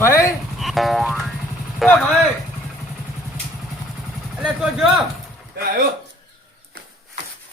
ભાઈ? ઓ ભાઈ! અલે તો જો. એ આવ્યો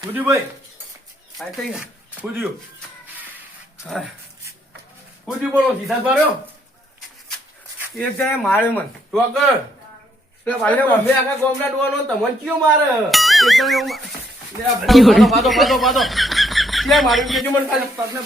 ફુજીભાઈ આ કઈ પૂજ્યું. ફુજી બોલો સીધા માર્યો? એક જણે માર્યો મન. તો આગળ. મારે અરે આખા ગોમના ડોવાનો તમને કયો મારે? એક જણે એવું ક્યાં માર્યું કેજો મને ખાલી પગને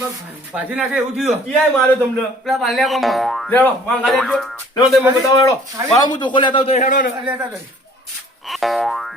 ભાજી નાખે એવું થયું. ક્યાંય માર્યો તમને? પેલા બાલ્યા કોમ. લેડો માં ગાડી આપજો લેડો તે બતાવો હેડો. વાળો હું ધોકો લેતા તો હેડો ને. લેતા જઈ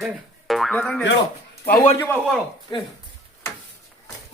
જઈ. લેતા ને હેડો. પાહુ વાળજો પાહુ વાળો.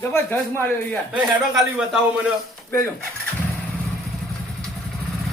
જબરજસ્ત માર્યો યાર. હેડો ખાલી બતાવો મને. બેજો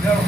લેડો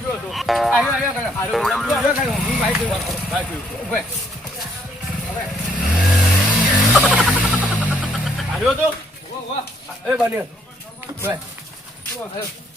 કયો હતો? આવ્યો આવ્યો લંબો. આવ્યો કરો હું ભાઈ જોઉં. બાકી. ઉભે. આર્યો તો. એ બને ઉભે.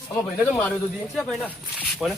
આમાં ભાઈને તો માર્યો તો દી છે ભાઈના? કોને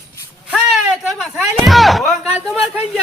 હે તમે પાછા લ્યો કાલ તો માર ખાઈ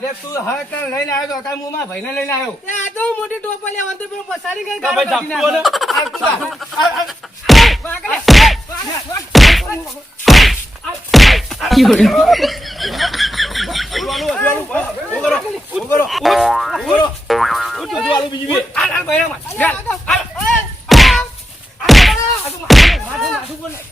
લે તું આવ્યો તો આવ્યો તે તો મોટી ટોપા લેવા તો ભાઈ તું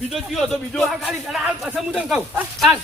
બીજી કયો હતો બીજો ખાલી પેલા આ પાછળ હું તને કહું. આ.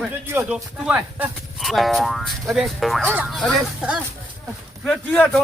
બીજો કયો હતો તું ભાઈ. અબે. પેલો ચિયો હતો.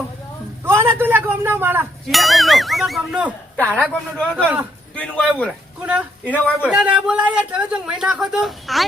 કોણ હતું લે ગોમનો મારા ચિયા કોમનો. અમાર ગોમનો તારા કોમનો ડોહો હતો ને? તું એનું વાય બોલે. કોના એને વાય બોલે. ના ના બોલાય યાર તમે જો મહી નાખો તો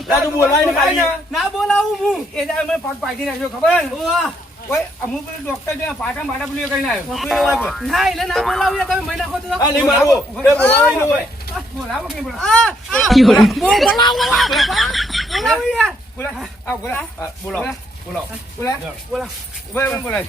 લા, તું બોલાય ને ખાલી ના બોલાવું હું એ દાડે મને પગ પાડી નાખ્યો ખબર ને? ઓહ, ઓય, અમુક પેલું ડોક્ટર જે પાટા માટા પેલું કરીને આવ્યો. તું એને વાય બોલે. ના એટલે ના બોલાવું યાર તમે મહી નાખો તો આ નહીં મારવો એ બોલાવો હોય બોલાવો કે બોલાવો? આ, બોલાવો બોલાવો બોલાવો યાર બોલા. આ બોલા. હા, બોલાવો બોલાવો બોલા. બોલા.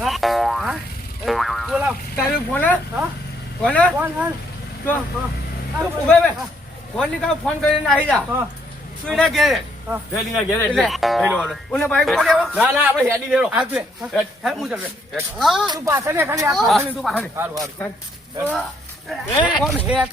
હા? બોલાવ. તારું ફોન હે? ફોન હે? તો, ઊભા રહે. ફોન નીકાળ, ફોન કરીને આવી જા. એના ઘેરે. રેડી ના ઘેર એટલે લઈ લો હાલો. ઓને બાઈક પર લેવો. ના ના આપણે. હેડ. હેડ, હું.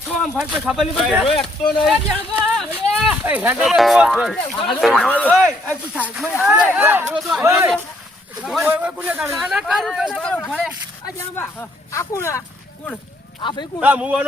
તું ને આમ ફરતે ખબર નહીં. ઓય, આ તું સાઈડમાં.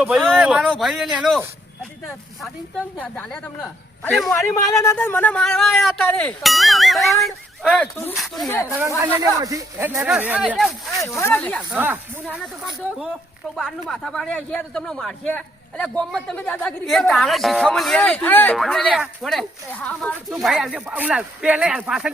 ઓય, ઓય. ઓય, ઓય, કોને કાઢી? ના મને મારવા આયા તારે એ, તું તું નેતાના કાને લે તમે. હા. એ તારે શીખવામાં લે તું લે. ભાઈ હાલજે, ઉલાલ. બે લે, પાછળ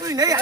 તું નહીં.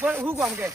પણ હું કામ કે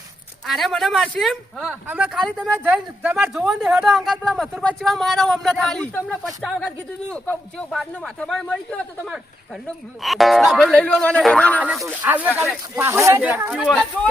અરે મને મારશી એમ? અમે ખાલી તમે જઈ તમારે જોવો ને હેડો અંકલ પેલા મથુરભાઈ ચેવા મારો અમને ખાલી તમને પચાસ વખત કીધું તું કહું જો બારનો માથો બાર મરી ગયો તો તમારે ઘરનો ના, ભાઈ લઈ લો ને, ને, આને તું ને કાલે પાછળ લે.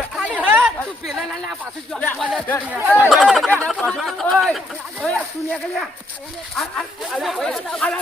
ખાલી હે તું પેલા ના આ પાછળ જો. ઓય, ઓય, તું ને લે. આ, આ, આ, આ.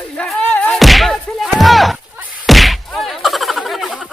આ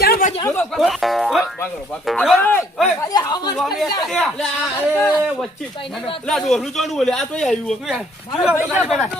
જાઓ, બા, જાઓ, બા, બા. ભાગો, ભાગો. ઓય, ઓય, અરે, આવો તું આમ થઈ એક જા. દે. લે, આ, તો આ આવ્યું. ભાઈ ગાડી આ પેલા. ભક્તો.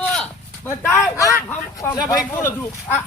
બતાય. હમ, હમ, લે, ભાઈ, કોણ હતું? આ,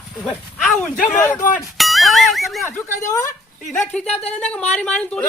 ડોન તમને હજુ કહી? ખીચા તને કે મારી મારી તોડી.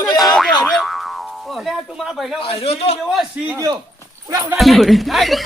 અલે, તું મારા ભાઈને આવ્યો તો? ગયો, સી ગયો. ઉડા, ઉડા, હાય.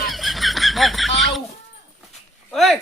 આવ. ઓય,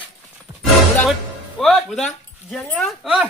બધા, ઓય, બધા. જેનિયા, ઓય.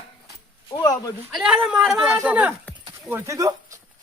અરે અરે મારવા આવ્યા ને ઓળખી તું?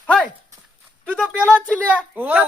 હાય તું તો પેલો જ છે લે.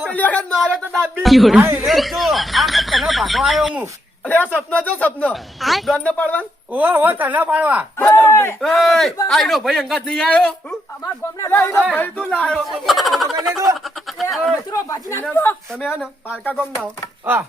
પેલી વખત મારે તો દાબી હાય, રે જો. આ તને ભાગવા આવ્યો હું. અરે આ સપનો જો સપનો દંડ પડવાનું ઓ, ઓ, તને પાડવા. ભાઈ અંગાત નહીં આવ્યો અમારા ગામના ભાઈ તું લાયો ભાજી. તમે હે ને પાલકા ગમ ના હા,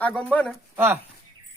આ ગમ ને હા.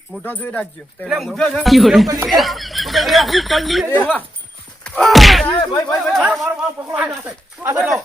મોઢો જોઈ રાખજો એટલે મુદ્દો છે. એવું કરી દે. તું કરી હું કરી એ ભાઈ ભાઈ ભાઈ મારો મારો પકડો આ નાખે. આ તો લો.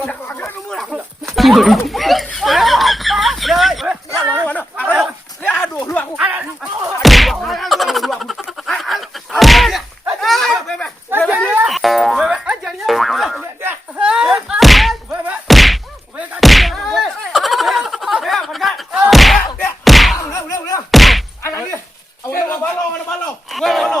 ઓલો બાલો ઓલો બાલો.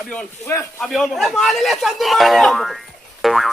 અભી ઓન અભી ઓન મારી લે ચંદુ મારી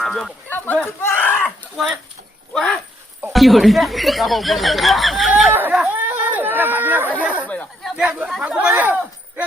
હવે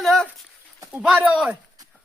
ને ઊભા રહ્યો હોય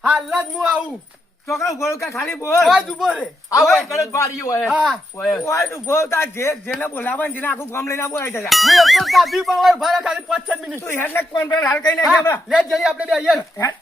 હાલ જ હું આવું છોકરો ગોળ કા ખાલી બોલ ઓય ઊભો રે આ ઓય કડક બારી હોય હા ઓય ઓય તું બોલ તાર જે જેને બોલાવે ને જેને આખું ફોર્મ લઈને બોલાઈ જજા. હું એટલો કાપી પણ હોય ભરા ખાલી પાંચ છ મિનિટ. તું હેડ કોણ પર હાલ કઈ નાખે આપણે લે જઈએ આપણે બે ને. હેડ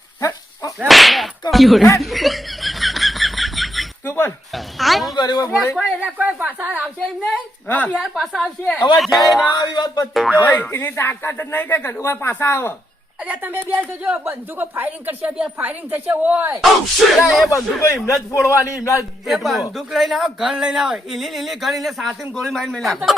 તું બોલ. શું કર્યું હોય એટલે કોઈ એટલે કોઈ પાછા આવશે એમ નહીં. બિહાર પાછા આવશે. હવે જે ના આવી વાત પતી ગઈ. ભાઈ એની તાકાત જ નહીં કે કરું. પાછા આવો. અરે તમે બે જોજો બંદૂકો ફાયરિંગ કરશે બે ફાયરિંગ થશે હોય એટલે એ બંદૂકો એમને જ ફોડવાની એમના બંદૂક લઈને આવો ગન લઈને આવો. ઈલી લીલી ગન લઈને સાથે ગોળી મારીને મેલા તમે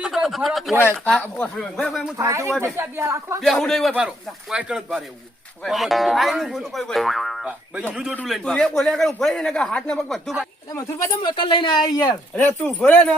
ખાલી પાંચ મિનિટ રહો, ફરો ઓય, બિહાર. આ- ભાઈ ભાઈ હું થાતો ફાયરિંગ હોય થશે બિહાર આખો. બે હું નહીં હોય ભારો. ઓય કડક બારી એવું. આઈ નું ગોતું કોઈ કોઈ હા, ભાઈ એનું જોડું લઈને તું ભાગ. એ બોલ્યા કરું ભાઈ ને કે હાથ ને પગ બધું બા- એટલે મથુરભાઈ તો મકલ યાર અરે તું ભરે ને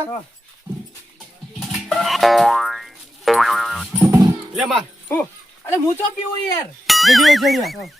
લે માર. હું અરે હું ચો પીવું યાર જગ્યાએ જઈએ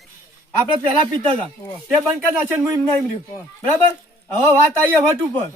આપણે પેલા પીતા હતા તે બંધ કરી છે ને હું એમ ના એમ રહ્યું બરાબર હવે વાત આવી વટ ઉપર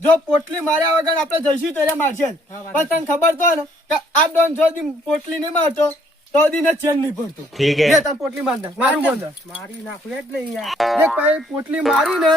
જો પોટલી માર્યા વગર આપણે જઈશું તો મારશે પણ તને ખબર તો ને કે આ ડોન જો પોટલી નહીં મારતો તો દીને ચેન નહીં પડતું ઠીક હે. તમે પોટલી મારતા મારું બંધ મારી નાખું જ નહીં યાર. એક પછી પોટલી મારી ને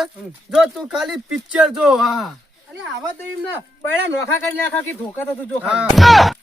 જો તું ખાલી પિક્ચર જો હા. અરે આવા તો એમ ને પૈડા નોખા કરી નાખા કે ધોકા તો તું જો હા.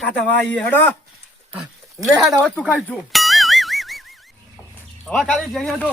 કાકા ભાઈ હેડો. લે હેડ હવે તું ખાઈ જો હવે ખાલી જણી હતો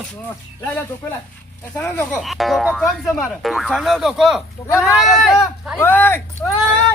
લે લે ધોકો લે. એ સનો ધોકો? ધોકો કોણ છે મારે? તું સનો ધોકો? લે મારે છે. ઓય. ઓય.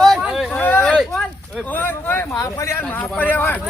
ઓય. ઓય. ઓય માર પર યાર માર પર યાર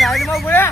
સાઈડમાં બોલે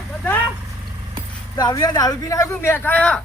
દારૂ દારૂ પીને આવ્યું મેં કાયા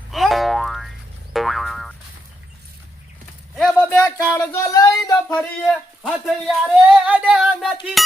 એ બબે કાળજો દો ફરીએ. હથિયારે અડે નથી.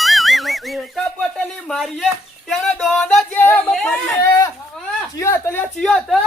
એક પોટલી મારીએ. તેને ડોન જે ફરીએ. ચિયો તો. લે ચિયો તો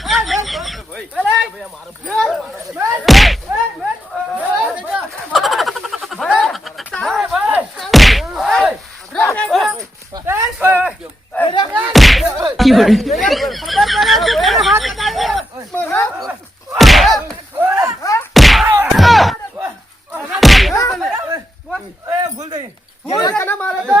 ભૂલ થઈ ભૂલ કને મારે તો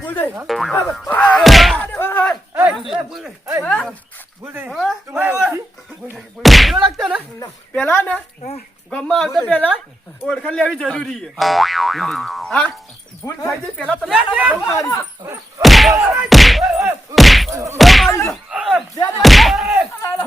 ભૂલ થઈ ભૂલ થઈ ભૂલ લાગતો ને પેલા ને ગમમાં આવતો પેલા ઓળખાણ લેવી જરૂરી છે હા ભૂલ થઈ જાય પેલા તમે બહુ મારી છે.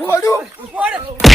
ઘોડું.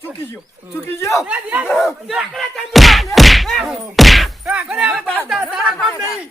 ચૂકી ગયો ચૂકી ગયો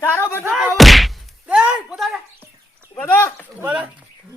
તારો બધો પાવર બધો બધો બધો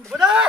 બધો બધો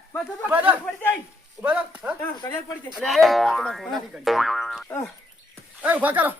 બધો બધો ઊભા રહો ઘડિયાળ પડી છે અલ્યા, એ, આ તો મારા એ, ઊભા કરો.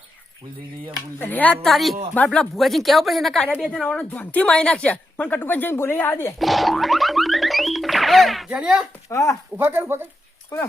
અરે તારી મારે પેલા ભુવાજીને કહેવું પડશે એના કાઢ્યા બે જણા આવવાના ધોનથી મારી નાખશે પણ કટુભાઈ જઈને બોલી આ દે. એ, હા. ઊભા કર ઊભા કર. બોલો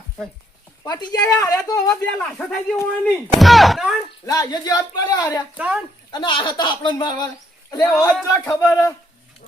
પટી ગયા અરે તો હવે બે લાશો થઈ ગઈ હોવાની તાણ. લા એ જે પડ્યા હાર્યા તાણ. અને આ હતા આપણને મારવાના. એટલે ઓન તો ખબર હે.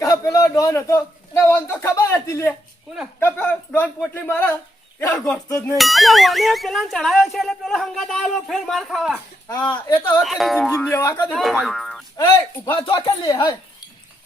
કે પેલો ડોન હતો. એટલે ઓન તો ખબર હતી લે. કોને કે પેલો ડોન પોટલી મારે. ત્યાં ગોઠતો જ નહીં. અલે ઓને પેલા ચડાયો છે એટલે પેલો હંગાત આવેલો ફેર માર ખાવા. હા એ તો હવે તેની જિંદગી ની એવા કરી ખાલી એ ઊભા તો કે લે હાય.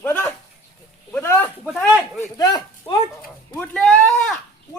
બધા બધા ઊભો બધા ઉઠ ઉઠ લે.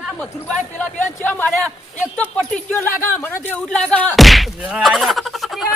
આ મથુરભાઈ પેલા બેન છે માર્યા એક તો પટી જ ગયો લાગા મને તો એવું જ લાગા. અરે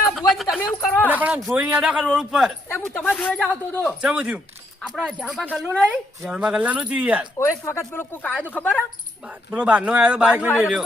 આ ભુવાજી તમે એવું કરો. પણ જોઈને રોડ ઉપર? એ હું તમે જોઈ જાવ તો તો ચમ થયું? આપણા જાણપા ગલ્લું નહીં? ધ્યાનમાં ગલ્લાનું થયું યાર. ઓ એક વખત પેલો કોક આવ્યો તો ખબર હે? પેલો બહારનો આવ્યો બાઈક લઈને રહ્યો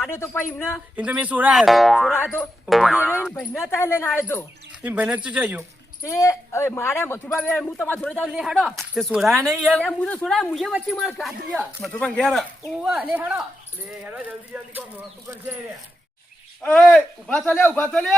આવ્યો તો પછી એમને એમ તો મેં સોરાયો છોરા તો. ભાઈના તાય લઈને આવ્યો તો. એમ ભાઈને જ ચૂચાયું તે મારે મથુરભાઈ બેન, હું તમારા જોડે જાવ લે હેડો. તે સોરાયા નહીં યાર? હું તો છોડા મુજે વચ્ચે માર કાઢી ઘેર. ઓવા લે હેડો. એ ઊભા તો લે ઊભા તો લે.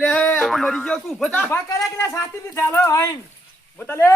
લે આ મરી ગયો તું. ઊભો થા. ઊભા કરે કે સાથી બી ચાલો હાઈન ઊભો થા લે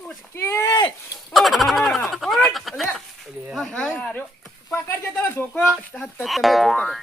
ઉઠકી ઉઠ ઉઠ લે હા, હા. અરે પકડજે તમે ધોકો ત- ત- તમે જો કરો.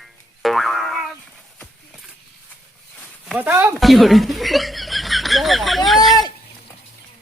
બતાવ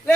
લે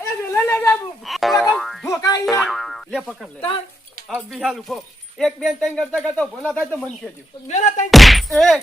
અરે વેલા લે જા પકડ ધોકા યાર લે પકડ લે તાણ આ બિહાલ ઊભો એક બેન ત્રણ કરતા કરતા ઊભો ના થાય તો મન કહેજો મેરા તઈ એક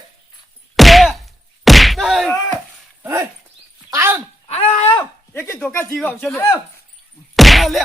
બે ત્રણ હે, આમ આયો આયો એકે ધોકા જીવ આવશે લે લે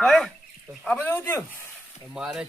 ભાઈ આ બધું થયું?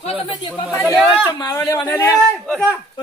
અરે, મારવા લેવાના લે.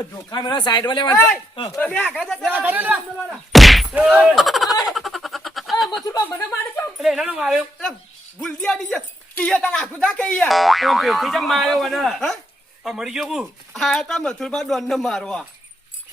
ધોકા મેરા લેવાના મને મારે છે એટલે એનાનો માર્યો ભૂલતી આડી તને આખું તા પેટથી ચમ માર્યો મને. હા? મરી ગયો કુ આ તા મથુરબા ડોન ને મારવા.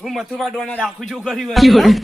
હું મથુરબા ડોના રાખું છું કર્યું.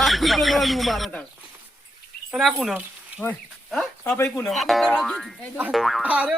આખું ડોનવાનું મારે તાર. તને આખું ના હા? આ ભાઈ કોણ અરે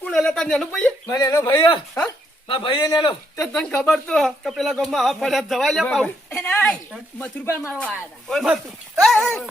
કુણ લે તાર નેનો ભાઈ મને એનો ભાઈ હે. મા ભાઈ એને એનો તે તને ખબર તો કે પેલા ગામમાં આ ફળિયા જવા લે પાઉ એ નહીં. મથુરભાઈ મારો આયા હતા.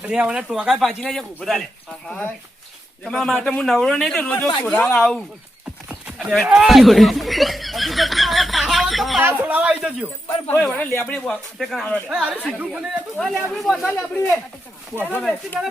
અરે આવાના ટોકા પાછી ના જાય બધા લે. હાય. તમારા માટે હું નવરો નહીં તો રોજો સુરાવ આવું.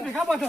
ભેગા બોધો.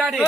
કાઢે.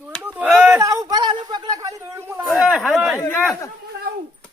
દોરડું, દોરડું લાવ, ઉપર આલે પગલા ખાલી દોરડું હું લાવું. એ, ભાઈ,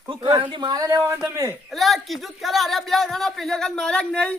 યાર. દોરડું હું લાવું. ખૂબ કારણથી મારે લેવાના તમે. એટલે કીધું કરે, અરે બે જણા પેલે કાન માર્યા નહીં?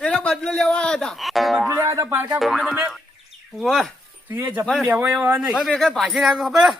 એનો બદલો લેવા આવ્યા હતા. બદલું લેવા હતા પારકા ગામમાં તમે. ઓય, તું એ જપાન બેવો એવા નહીં. હવે કઈ ભાગી નાખ્યો ખબર?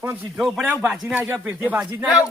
કોણ સીધો ઉપર આવ, ભાજી નાખ્યો આવ્યો, ભાજી ના આવ્યો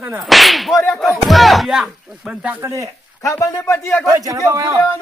રે, થાક કરે. ખબર નહીં પડતી એક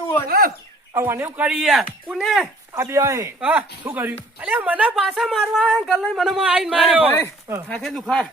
હોય. આ વાને કરી યાર. કોને? આ બે હા. શું કર્યું? અલે મને પાછા મારવા આયા ગલ્લો મને માં આઈને માર્યો. હાથે દુખાય.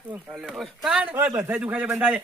તાણ. ઓય, બધાય દુખાય બંધાય.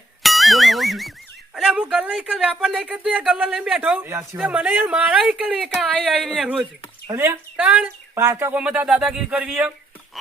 બોલ, ઊભી. અલ્યા, હું ગલ્લો એક કર વ્યાપાર નહીં કરતો એ ગલ્લો લઈને બેઠો તે મને યાર મારા ઈ કરે કે આઈ આઈ ને રોજ. અલે તાણ પારકા કોમ તા દાદાગીરી કરવી એમ?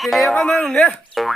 પેલે એવા મને ને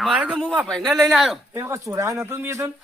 મારે તો હું ભાઈને લઈને આવ્યો. એ વખત ચોરા નતો મેં તને?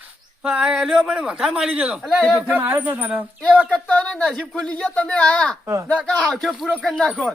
પણ મને વધારે મારી દીધો એ એ વખત મારે જ ન તને. એ વખત તો નસીબ ખુલી ગયો તમે આયા. હા. નકા પૂરો કરી નાખો.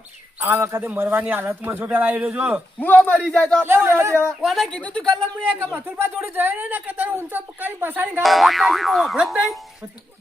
આ વખતે મરવાની હાલતમાં છો પેલા આવી રહ્યો હું મરી જાય તો આપણે લેવા દેવા. વાને કીધું તું ગલ્લો હું એક મથુરબા જોડે જાય ને કે તને ઊંચો કરી બસાડી ગાળો કાઢી તો ઓભળે જ નહીં.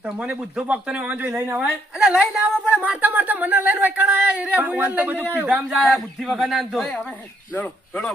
તમને બુદ્ધો ભક્તો ને વાંચો લઈને આવાય. અલ્યા લઈને આવો પણ મારતા મારતા મને લઈને વૈકણ આયા એ રે પણ હું લઈને બધું. પીધામ જાય બુદ્ધિ વગર ના તો. હવે.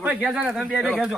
ભાઈ ઘેર જાઓ ને, તમે બે બે ઘેર.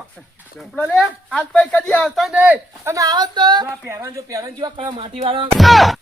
લે આજ પછી કદી આવતા નહીં. અને આવો તો. પહેરણ જો પહેરણ જેવા કળા માટી વાળા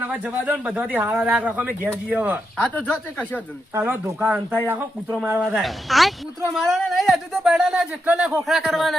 હવે જવા દો ને બધાથી હારા રાખ રાખો અમે ઘેર જઈએ હવે. આ તો જો તે કશો જ નહીં. હાલો ધોકા અંતાઈ રાખો કૂતરો મારવા થાય કૂતરો મારવાના નહીં હજુ તો બૈડાના જેટલો ને ખોખરા કરવા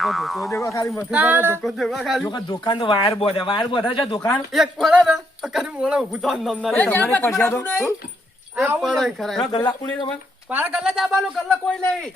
તો ધોકો દેવા ખાલી મથુર ધોકો દેવા ખાલી. જો દુકાન તો વાયર બોધે વાયર બોધે છે દુકાન એક પડે ને તો મોડા ઉભું તો નામ ના એ લે. જ્યાં તમારે પૈસા તો- પડે ખરા ગલ્લા કુણી તમારે? મારા ગલ્લા જવાનું ગલ્લા કોઈ નહીં.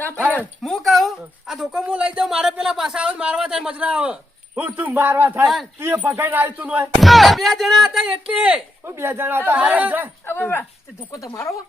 હું. કહું આ ધોકો હું લઈ જાઉં મારે પેલા પાછા આવે મારવા થાય મજરા આવે. હું તું મારવા થાય તું એ ભગાઈને આવી તું નોય. બે જણા હતા એટલે. હું બે જણા હતા હારે તે ધોકો તમારો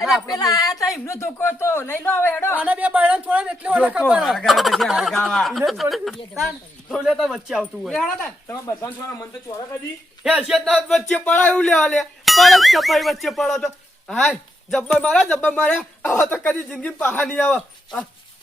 અરે પેલા આયા તા એમનો ધોકો હતો. લઈ લો હવે હેડો. આને બે છોડે એટલે ઓલા ખબર પછી છોડી તો વચ્ચે આવતું હોય. બેહાડા તમે બધાને છોરા મને તો ચોરા કદી. હે શેતનાથ વચ્ચે પડાયું લેવા લે પડે કપાઈ વચ્ચે પડો તો. હાય જબ્બર મારા જબ્બર માર્યા. આવા તો કદી જિંદગી પાહા નહીં આવે.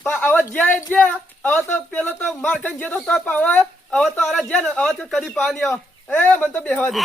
આવા જ્યાં જ્યાં હવે તો પેલો તો માર ખાઈને જેતો તો પાવા હવે તો અરે જ્યાં ને હવે તો કદી પાણી આવે. એ મને તો બેહવા દે.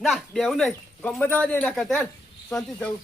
ના બેવું નહીં. ગમે થવા દે ના કરતા શાંતિ જવું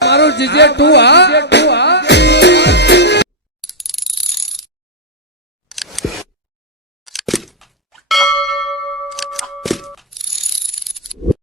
મારું જીજે તું હા?